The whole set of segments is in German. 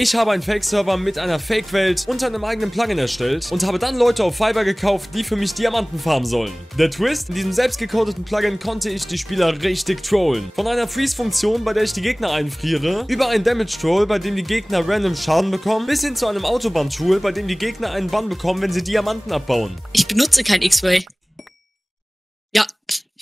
Ich habe einen Fake-Server mit einer Fake-Welt unter einem eigenen Plugin erstellt und habe dann Leute auf Fiverr gekauft, die für mich Diamanten farmen sollen. Der Twist, in diesem selbst gecodeten Plugin konnte ich die Spieler richtig trollen. Von einer Freeze-Funktion, bei der ich die Gegner einfriere, über einen Damage-Troll, bei dem die Gegner random Schaden bekommen, bis hin zu einem Autobahn-Tool, bei dem die Gegner einen Bann bekommen, wenn sie Diamanten abbauen. Ich benutze kein X-Ray.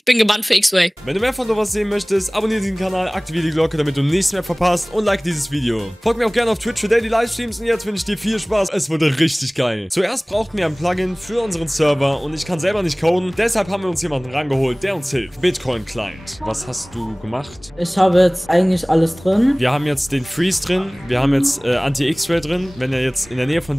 Bin gebannt für X-Ray. Wenn du mehr von sowas sehen möchtest, abonniere diesen Kanal, aktiviere die Glocke, damit du nichts mehr verpasst und like dieses Video. Folg mir auch gerne auf Twitch für Daily Livestreams und jetzt wünsche ich dir viel Spaß. Es wurde richtig geil. Zuerst brauchten wir ein Plugin für unseren Server und ich kann selber nicht coden, deshalb haben wir uns jemanden rangeholt, der uns hilft. Bitcoin Client. Was hast du gemacht? Ich habe jetzt eigentlich alles drin. Wir haben jetzt den Freeze drin, wir haben jetzt äh, Anti-X-Ray drin. Wenn er jetzt in der Nähe von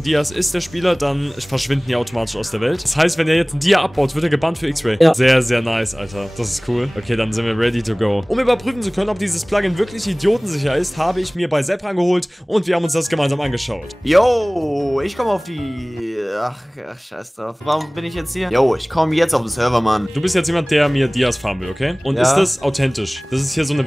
Dias ist, der Spieler, dann verschwinden die automatisch aus der Welt. Das heißt, wenn er jetzt einen Dia abbaut, wird er gebannt für X-Ray. Ja. Sehr, sehr nice, Alter. Das ist cool. Okay, dann sind wir ready to go. Um überprüfen zu können, ob dieses Plugin wirklich idiotensicher ist, habe ich mir bei Sepp rangeholt und wir haben uns das gemeinsam angeschaut. Yo, ich komme auf die... Ach, ach, scheiß drauf. Warum bin ich jetzt hier? Yo, ich komme jetzt auf den Server, Mann. Du bist jetzt jemand, der mir Dias farmen will, okay? Und Ja. ist das authentisch? Das ist hier so eine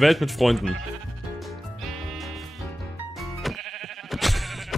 Welt mit Freunden.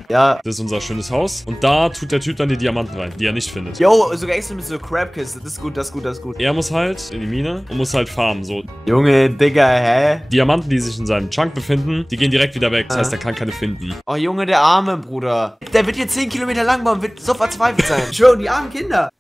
Ja. Das ist unser schönes Haus. Und da tut der Typ dann die Diamanten rein, die er nicht findet. Yo, sogar extra mit so Crabkiste. Das ist gut, das ist gut, das ist gut. Er muss halt in die Mine und muss halt farmen. So, Junge, Digga, hä? Diamanten, die sich in seinem Chunk befinden, die gehen direkt wieder weg. Das heißt, er kann keine finden. Oh, Junge, der arme Bruder. Der wird hier 10 Kilometer lang bauen, wird so verzweifelt sein. Schon, die armen Kinder.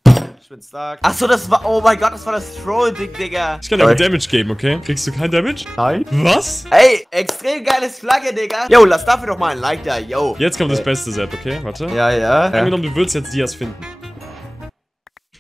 Ich bin stark. Ach so, das war... Oh mein Gott, das war das Troll-Ding, Digga. Ich kann dir aber Damage geben, okay? Kriegst du kein Damage? Nein. Was? Ey, extrem geiles Flagge, Digga. Yo, lass dafür doch mal ein Like da, yo. Jetzt kommt das beste Sepp, okay? Warte. Ja, ja. Angenommen, du willst jetzt Dias finden.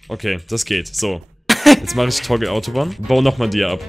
Okay, das geht. So. Jetzt mache ich Toggle Autobahn. Bau nochmal Dia ab.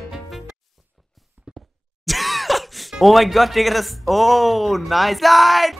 Oh mein Gott, Digga, das... Oh, nice. Nein!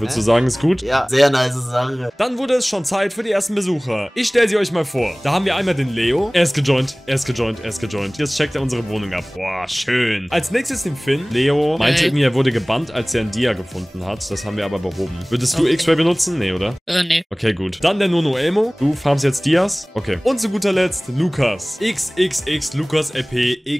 Würdest du sagen, ist gut? Ja, sehr nice Sache. Dann wurde es schon Zeit für die ersten Besucher. Ich stelle sie euch mal vor. Da haben wir einmal den Leo. Er ist gejoint, er ist gejoint, er ist gejoint. Jetzt checkt er unsere Wohnung ab. Boah, schön. Als nächstes den Finn. Leo meinte Hey. irgendwie, er wurde gebannt, als er ein Dia gefunden hat. Das haben wir aber behoben. Würdest du Okay. X-Ray benutzen? Nee, oder? Äh, nee. Okay, gut. Dann der Nono Elmo. Du farmst jetzt Dias. Okay. Und zu guter Letzt Lukas. XXX Lukas RP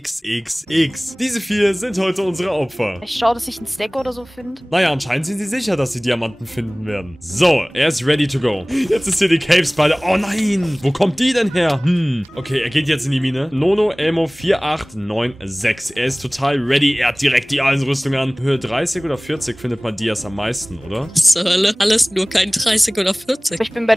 XXX. Diese vier sind heute unsere Opfer. Ich schaue, dass ich einen Stack oder so finde. Naja, anscheinend sind sie sicher, dass sie Diamanten finden werden. So, er ist ready to go. Jetzt ist hier die Cave Spider. Oh nein! Wo kommt die denn her? Hm. Okay, er geht jetzt in die Mine. Nono Elmo 4896. Er ist total ready. Er hat direkt die Eisenrüstung an. Höhe 30 oder 40 findet man Dias am meisten, oder? Was zur Hölle? Alles nur kein 30 oder 40. Aber ich bin bei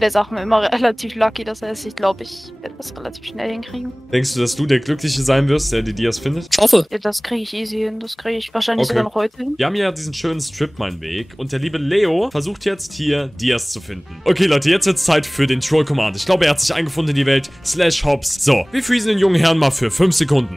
der Sache immer relativ lucky. Das heißt, ich glaube, ich werde das relativ schnell hinkriegen. Denkst du, dass du der Glückliche sein wirst, der die Dias findet? Ich hoffe. Ja, das kriege ich easy hin. Das kriege ich wahrscheinlich Okay. sogar noch heute hin. Wir haben ja diesen schönen Strip-Mine-Weg und der liebe Leo versucht jetzt hier Dias zu finden. Okay, Leute, jetzt wird's Zeit für den Troll-Command. Ich glaube, er hat sich eingefunden in die Welt. Slash Hops. So, wir freezen den jungen Herrn mal für 5 Sekunden.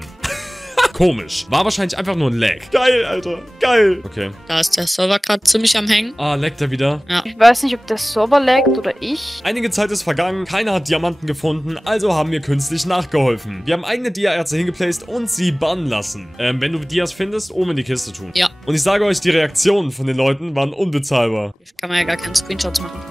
Komisch. War wahrscheinlich einfach nur ein Lag. Geil, Alter. Geil. Okay. Da ist der Server gerade ziemlich am Hängen. Ah, laggt er wieder. Ich weiß nicht, ob der Server laggt oder ich. Einige Zeit ist vergangen, keiner hat Diamanten gefunden, also haben wir künstlich nachgeholfen. Wir haben eigene Dia-Erze hingeplaced und sie bannen lassen. Ähm, wenn du Dias findest, oben in die Kiste tun. Ja. Und ich sage euch, die Reaktionen von den Leuten waren unbezahlbar. Ich kann man ja gar keine Screenshots machen.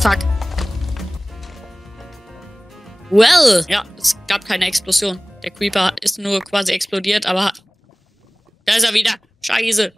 Fuck. Well. Ja, es gab keine Explosion. Der Creeper ist nur quasi explodiert, aber... Da ist er wieder. Scheiße.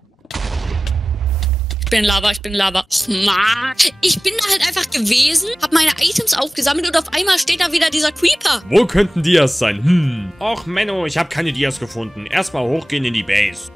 Ich bin Lava, ich bin Lava. Och, Mann. Ich bin da halt einfach gewesen, hab meine Items aufgesammelt und auf einmal steht da wieder dieser Creeper. Wo könnten Dias sein? Hm. Och, Menno, ich habe keine Dias gefunden. Erstmal hochgehen in die Base.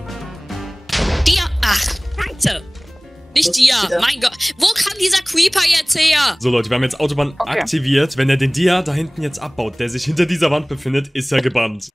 Nicht Dia. Mein Gott. Wo kam dieser Creeper jetzt her? So, Leute, wir haben jetzt Autobahn Okay. aktiviert. Wenn er den Dia da hinten jetzt abbaut, der sich hinter dieser Wand befindet, ist er gebannt.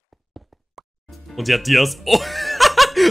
Und der hat Dias... Oh.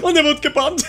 Und er wird gebannt.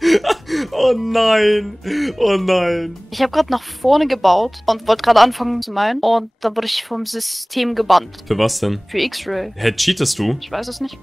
oh nein. Oh nein. Ich habe gerade nach vorne gebaut und wollte gerade anfangen zu meinen. Und dann wurde ich vom System gebannt. Für was denn? Für X-Ray. Hä, cheatest du? Ich weiß es nicht.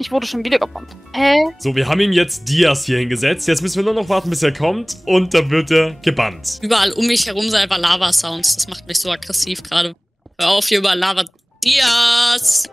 Ich wurde schon wieder gebannt. Hä? So, wir haben ihm jetzt Dias hier hingesetzt. Jetzt müssen wir nur noch warten, bis er kommt. Und dann wird er gebannt. Überall um mich herum sind einfach Lava-Sounds. Das macht mich so aggressiv gerade. Hör auf, hier über Lava. Dias!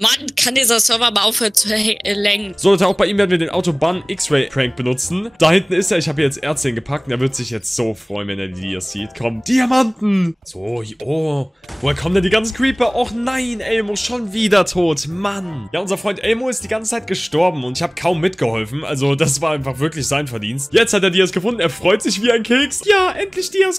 Mann, kann dieser Server mal aufhören zu äh, längen? So, Leute, auch bei ihm werden wir den Autobahn X-Ray-Prank benutzen. Da hinten ist er. Ich habe hier jetzt Erze hingepackt. Und er wird sich jetzt so freuen, wenn er die Dias sieht. Komm, Diamanten! So, oh. Woher kommen denn die ganzen Creeper? Och nein, Elmo, schon wieder tot. Mann. Ja, unser Freund Elmo ist die ganze Zeit gestorben. Und ich habe kaum mitgeholfen. Also, das war einfach wirklich sein Verdienst. Jetzt hat er Dias gefunden. Er freut sich wie ein Keks. Ja, endlich Dias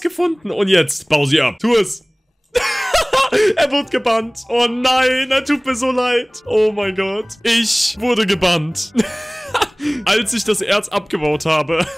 gefunden. Und jetzt, bau sie ab. Tu es. Er wurde gebannt. Oh nein, er tut mir so leid. Oh mein Gott. Ich wurde gebannt. Als ich das Erz abgebaut habe.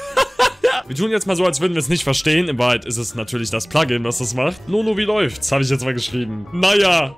Wir tun jetzt mal so, als würden wir es nicht verstehen. In Wahrheit ist es natürlich das Plugin, was das macht. Nono, wie läuft's? Habe ich jetzt mal geschrieben. Naja.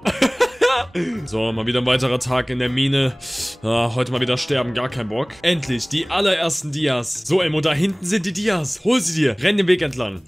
So, mal wieder ein weiterer Tag in der Mine. Ah, heute mal wieder sterben, gar kein Bock. Endlich, die allerersten Dias. So, Elmo, da hinten sind die Dias. Hol sie dir. Renn den Weg entlang.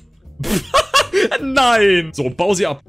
Nein. So, bau sie ab.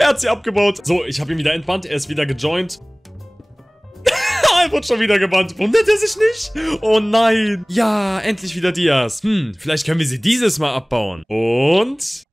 Er hat sie abgebaut. So, ich habe ihn wieder entbannt. Er ist wieder gejoint. er wird schon wieder gebannt. Wundert er sich nicht? Oh nein. Ja, endlich wieder Dias. Hm, vielleicht können wir sie dieses Mal abbauen. Und...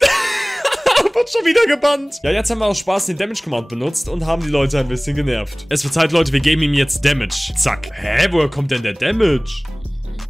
wird schon wieder gebannt. Ja, jetzt haben wir auch Spaß den Damage Command benutzt und haben die Leute ein bisschen genervt. Es wird Zeit, Leute, wir geben ihm jetzt Damage. Zack. Hä, woher kommt denn der Damage?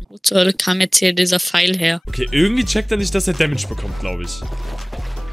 Wozu kam jetzt hier dieser Pfeil her? Okay, irgendwie checkt er nicht, dass er Damage bekommt, glaube ich.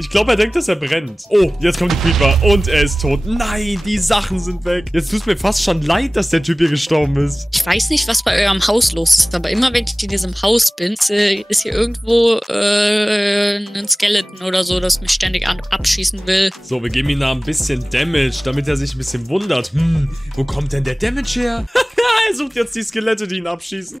Ich glaube, er denkt, dass er brennt. Oh, jetzt kommt die Creeper und er ist tot. Nein, die Sachen sind weg. Jetzt tut es mir fast schon leid, dass der Typ hier gestorben ist. Ich weiß nicht, was bei eurem Haus los ist, aber immer wenn ich in diesem Haus bin, ist, äh, hier irgendwo äh, ein Skeleton oder so, das mich ständig abschießen will. So, wir geben ihm da ein bisschen Damage, damit er sich ein bisschen wundert. Hm, wo kommt denn der Damage her? er sucht jetzt die Skelette, die ihn abschießen.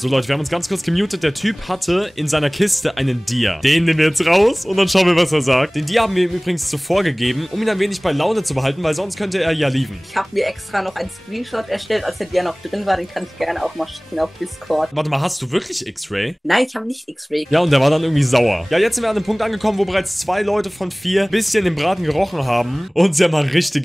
So Leute, wir haben uns ganz kurz gemutet. Der Typ hatte in seiner Kiste einen Dia. Den nehmen wir jetzt raus und dann schauen wir, was er sagt. Den Dia haben wir ihm übrigens zuvor gegeben, um ihn ein wenig bei Laune zu behalten, weil sonst könnte er ja lieben. Ich habe mir extra noch einen Screenshot erstellt, als der noch drin war. Den kann ich gerne auch mal schicken auf Discord. Warte mal, hast du wirklich X-Ray? Nein, ich habe nicht X-Ray. Ja, und der war dann irgendwie sauer. Ja, jetzt sind wir an einem Punkt angekommen, wo bereits zwei Leute von vier ein bisschen den Braten gerochen haben und sie haben mal richtig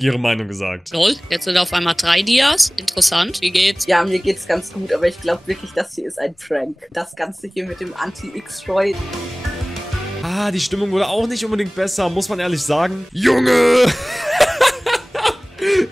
ihre Meinung gesagt. Lol, jetzt sind auf einmal drei Dias. Interessant. Wie geht's? Ja, mir geht's ganz gut, aber ich glaube wirklich, das hier ist ein Prank. Das Ganze hier mit dem Anti-X-Roy. Ah, die Stimmung wurde auch nicht unbedingt besser, muss man ehrlich sagen. Junge!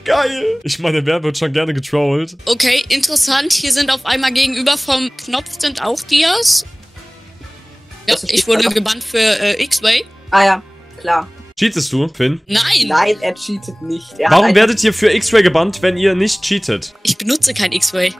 Geil! Ich meine, wer wird schon gerne getrollt? Okay, interessant. Hier sind auf einmal gegenüber vom Knopf sind auch Dias. Ja, ich wurde gebannt für äh, X-Way. Ah ja, klar. Cheatest du, Finn? Nein, Nein, er cheatet nicht. Er Warum werdet ihr für X-Ray gebannt, wenn ihr nicht cheatet? ich benutze kein X-Way.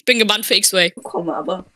Ich bin gebannt für X-Way. bekommen, aber.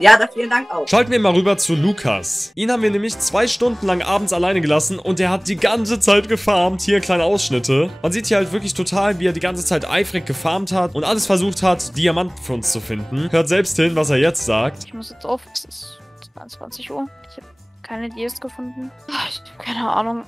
Ja, da vielen Dank auch. Schalten wir mal rüber zu Lukas. Ihn haben wir nämlich zwei Stunden lang abends alleine gelassen und der hat die ganze Zeit gefarmt. Hier kleine Ausschnitte. Man sieht hier halt wirklich total, wie er die ganze Zeit eifrig gefarmt hat und alles versucht hat, Diamanten für uns zu finden. Hört selbst hin, was er jetzt sagt. Ich muss jetzt auf. Es ist 22 Uhr. Ich habe keine Dias gefunden. Ah, Ich habe keine Ahnung,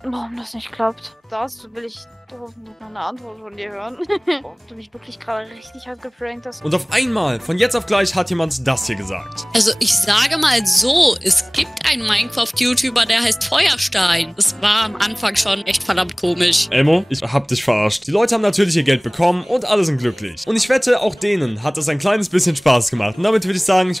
warum das nicht klappt. Dazu will ich hoffentlich noch eine Antwort von dir hören. Ob du mich wirklich gerade richtig hart geprankt hast. Und auf einmal, von jetzt auf gleich, hat jemand das hier gesagt. Also ich sage mal so, es gibt einen Minecraft-YouTuber, der heißt Feuerstein. Das war am Anfang schon echt verdammt komisch. Elmo, ich hab dich verarscht. Die Leute haben natürlich ihr Geld bekommen und alle sind glücklich. Und ich wette, auch denen hat es ein kleines bisschen Spaß gemacht. Und damit würde ich sagen, ich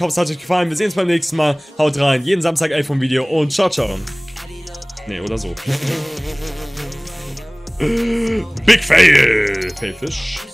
hoffe, es hat euch gefallen. Wir sehen uns beim nächsten Mal. Haut rein, jeden Samstag 11 Uhr Video und ciao, ciao. Nee, oder so. Big fail! Fail fish.